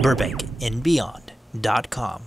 BurbankandBeyond.com.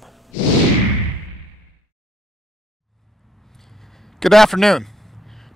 Good afternoon.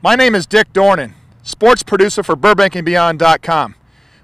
My name is Dick Dornan, sports producer for BurbankandBeyond.com.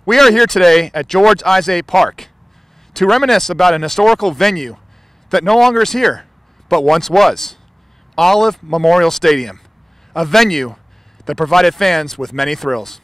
We are here today at George Izay Park to reminisce about an historical venue that no longer is here, but once was Olive Memorial Stadium, a venue that provided fans with many thrills.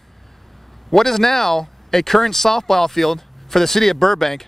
What is now a current softball field for the city of Burbank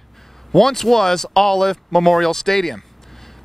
once was Olive Memorial Stadium.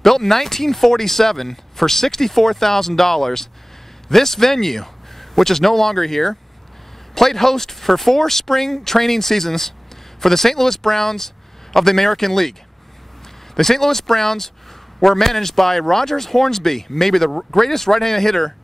Built in 1947 for $64,000, this venue, which is no longer here, played host for four spring training seasons for the St. Louis Browns of the American League. The St. Louis Browns were managed by Rogers Hornsby, maybe the greatest right-handed hitter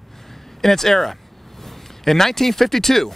in its era. In 1952,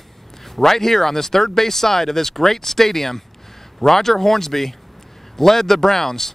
right here on this third base side of this great stadium, Roger Hornsby led the Browns,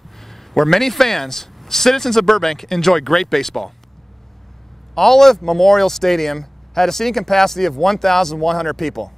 where many fans, citizens of Burbank, enjoyed great baseball. Olive Memorial Stadium had a seating capacity of 1,100 people.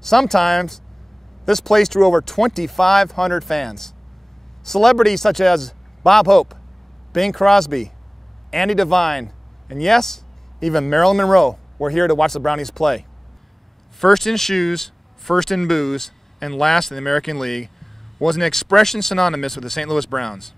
Sometimes this place drew over 2,500 fans. Celebrities such as Bob Hope, Bing Crosby, Andy Devine, and yes, even Marilyn Monroe were here to watch the Brownies play. First in shoes, first in booze, and last in the American League was an expression synonymous with the St. Louis Browns.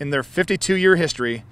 In their 52 year history,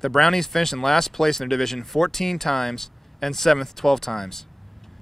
the Brownies finished in last place in their division 14 times and 7th 12 times.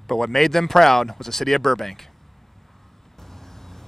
But what made them proud was the city of Burbank.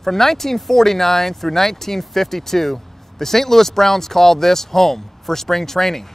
From 1949 through 1952, the St. Louis Browns called this home for spring training.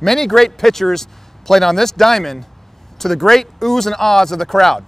Many great pitchers played on this diamond to the great oohs and ahs of the crowd.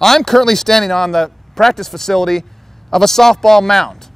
I'm currently standing on the practice facility of a softball mound.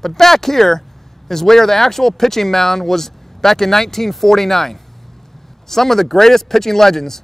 But back here is where the actual pitching mound was back in 1949. Some of the greatest pitching legends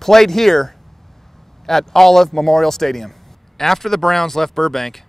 played here at Olive Memorial Stadium. After the Browns left Burbank,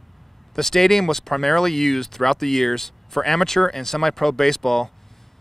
the stadium was primarily used throughout the years for amateur and semi pro baseball,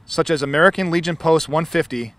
such as American Legion Post 150,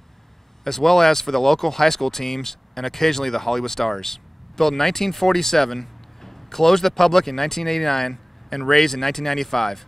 as well as for the local high school teams and occasionally the Hollywood Stars. Built in 1947, closed to the public in 1989, and razed in 1995.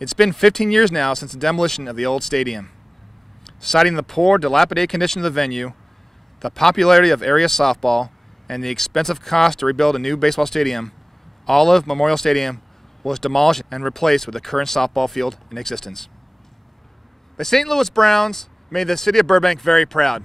It's been 15 years now since the demolition of the old stadium. Citing the poor, dilapidated condition of the venue, the popularity of area softball, and the expensive cost to rebuild a new baseball stadium, Olive Memorial Stadium was demolished and replaced with the current softball field in existence. The St. Louis Browns made the city of Burbank very proud.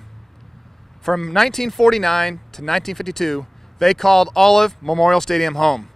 From 1949 to 1952, they called Olive Memorial Stadium home.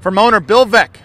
From owner Bill Veeck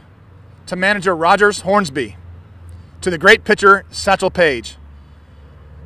to manager Rogers Hornsby to the great pitcher Satchel Paige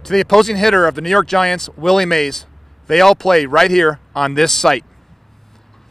to the opposing hitter of the New York Giants, Willie Mays, they all played right here on this site.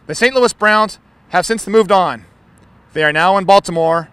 The St. Louis Browns have since moved on. They are now in Baltimore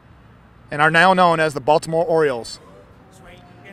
and are now known as the Baltimore Orioles.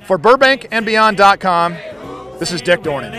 For BurbankandBeyond.com, this is Dick Dornan.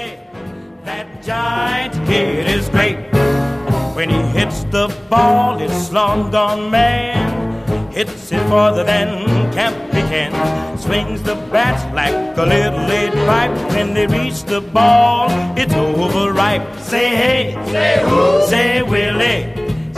When he hits the ball, it's long gone man. Hits it farther than Campy can. Swings the bats like a little lead pipe. When they reach the ball, it's overripe. Say hey, say who? Say Willie.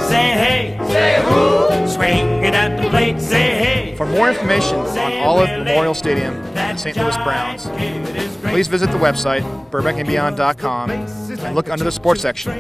Say hey, say who? Swing it at the plate. Say hey. For more information on Olive Memorial Stadium and St. Louis Browns, please visit the website, burbankandbeyond.com, and look under the sports section.